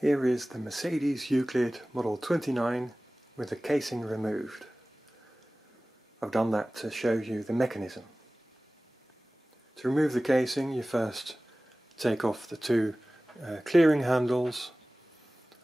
Here is the Mercedes Euklid Model 29 with the casing removed. I've done that to show you the mechanism. To remove the casing you first take off the two uh, clearing handles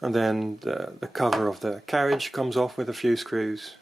and then the, the cover of the carriage comes off with a few screws.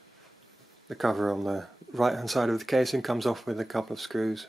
The cover on the right hand side of the casing comes off with a couple of screws.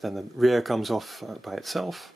Then the rear comes off uh, by itself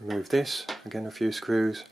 remove this, again a few screws.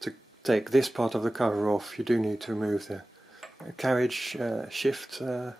To take this part of the cover off you do need to remove the carriage uh, shift uh,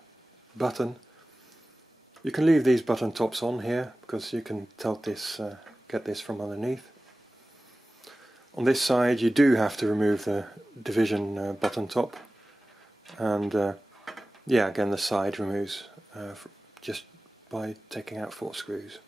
button. You can leave these button tops on here because you can tilt this, uh, get this from underneath. On this side you do have to remove the division uh, button top and uh, yeah again the side removes uh, just by taking out four screws.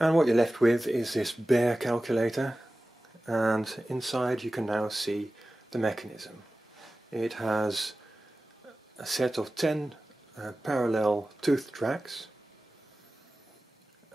And what you're left with is this bare calculator and inside you can now see the mechanism. It has a set of 10 uh, parallel toothed tracks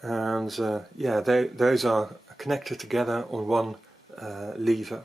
and uh, yeah they, those are connected together on one uh, lever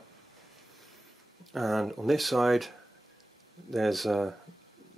and on this side there's a,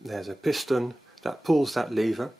there's a piston that pulls that lever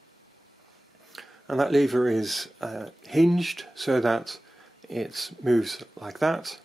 and that lever is uh, hinged so that it moves like that.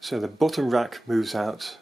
So the bottom rack moves out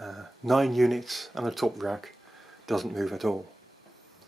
uh, 9 units and the top rack doesn't move at all.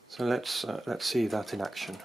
So let's uh, let's see that in action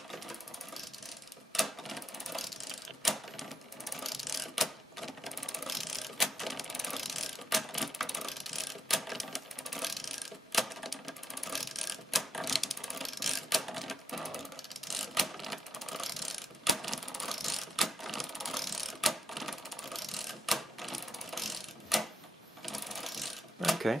Okay,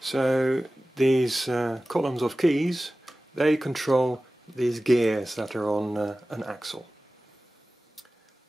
so these uh, columns of keys, they control these gears that are on uh, an axle.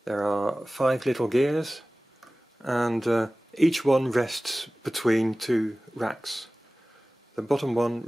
There are five little gears and uh, each one rests between two racks. The bottom one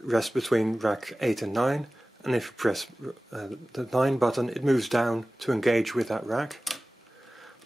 rests between rack 8 and 9 and if you press uh, the 9 button it moves down to engage with that rack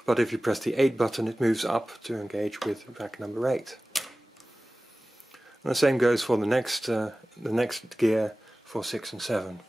but if you press the 8 button it moves up to engage with rack number 8. And the same goes for the next uh, the next gear for 6 and 7.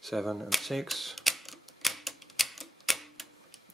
7 and 6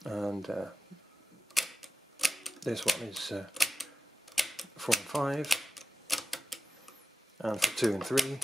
and uh, this one is uh, 4 and 5 and for 2 and 3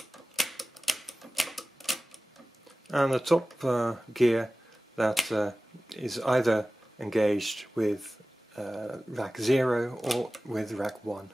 and the top uh, gear that uh, is either engaged with uh, rack 0 or with rack 1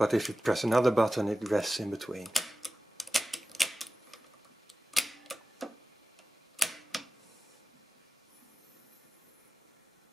but if you press another button it rests in between.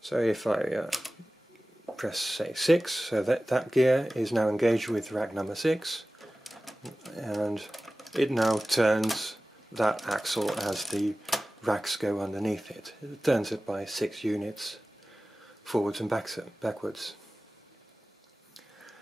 So if I uh, press say 6, so that, that gear is now engaged with rack number 6 and it now turns that axle as the racks go underneath it. It turns it by 6 units forwards and back, backwards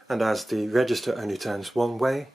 and as the register only turns one way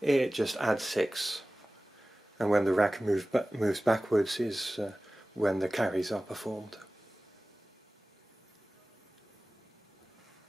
it just adds 6 and when the rack move ba moves backwards is uh, when the carries are performed.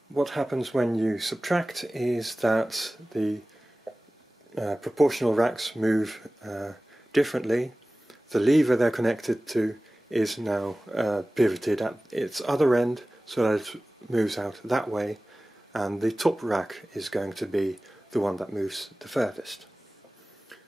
What happens when you subtract is that the uh, proportional racks move uh, differently. The lever they're connected to is now uh, pivoted at its other end so that it moves out that way and the top rack is going to be the one that moves the furthest.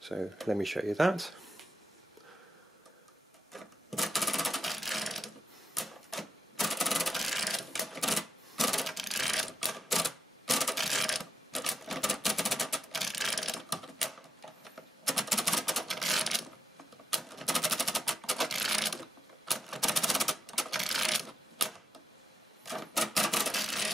So let me show you that.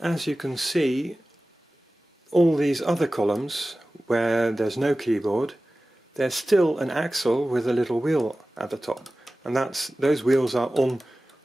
As you can see all these other columns where there's no keyboard there's still an axle with a little wheel at the top and that's those wheels are on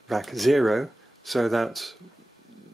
rack 0 so that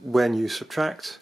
when you subtract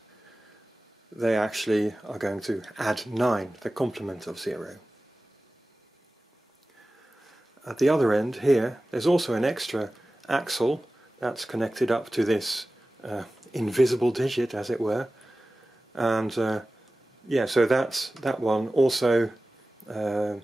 they actually are going to add 9, the complement of 0. at the other end here, there's also an extra axle that's connected up to this uh, invisible digit, as it were. And uh, yeah, so that's that one also uh,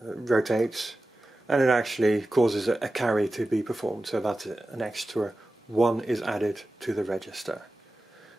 rotates, and it actually causes a, a carry to be performed. So that's an extra one is added to the register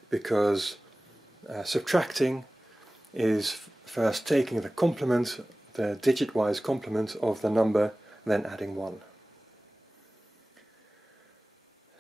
because uh, subtracting is first taking the complement, the digit-wise complement of the number, then adding one.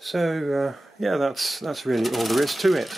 So uh, yeah, that's that's really all there is to it.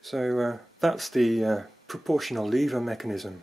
So uh, that's the uh, proportional lever mechanism.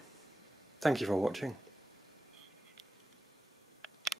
Thank you for watching.